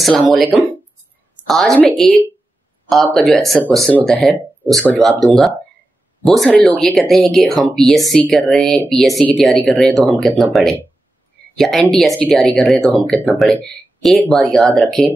अस्सलाम वालेकुम आज मैं एक आपका जो अक्सर क्वेश्चन होता है, उसको जवाब दूँगा। बहुत सारे लोग ये कहते हैं कि हम पीएससी कर रहे हैं पीएससी की तैयारी कर रहे हैं तो हम कितना पढ़े? या एनटीएस की तैयारी कर रहे हैं तो हम कितना पढ़े? एक बात याद रखें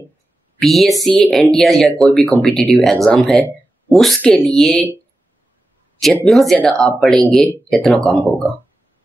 पीएससी एनटीएस या कोई भी कॉम्पिटिटिव एग्ज़ाम है, उसके लिए जितना ज़्यादा आप पढ़ेंगे, इतना कम होगा।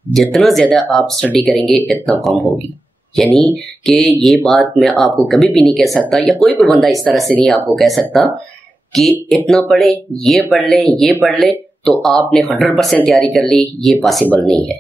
जितना ज़्यादा आप स्टडी करेंगे, इतना कम होगी। यानी कि ये बात मैं आपको कभी भी नहीं कह सकता, या कोई भी बंदा इस तरह से नहीं आपको कह सकता कि इतना पढ़े, ये पढ़ लें, ये पढ़ लें तो आपने हंड्रेड परसेंट तैयारी कर ली, ये पॉसिबल नहीं है।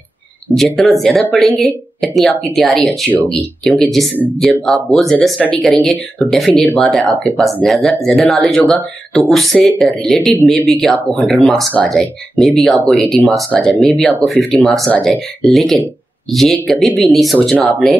जितना ज़्यादा पढ़ेंगे, इतनी आपकी तैयारी अच्छी होगी, क्योंकि जिस, जब आप बहुत ज़्यादा स्टडी करेंगे तो डेफिनेट बात है, आपके पास ज़्यादा नॉलेज होगा तो उससे रिलेटिव मे बी कि आपको हंड्रेड मार्क्स का आ जाए, मे बी आपको एटी मार्क्स का आ जाए, मे बी आपको फिफ्टी मार्क्स का आ जाए। लेकिन ये कभी भी नहीं सोचना आपने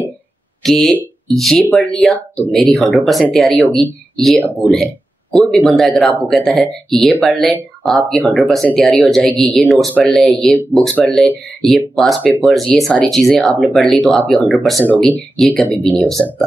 कि ये पढ़ लिया तो मेरी हंड्रेड परसेंट तैयारी होगी, ये अबूल है। कोई भी बंदा अगर आपको कहता है कि ये पढ़ लें, आपकी हंड्रेड परसेंट तैयारी हो जाएगी, ये नोट्स पढ़ लें, ये बुक्स पढ़ लें, ये पास पेपर्स ये सारी चीज़ें आपने पढ़ ली तो आपकी हंड्रेड परसेंट होगी, ये कभी भी नहीं हो सकता।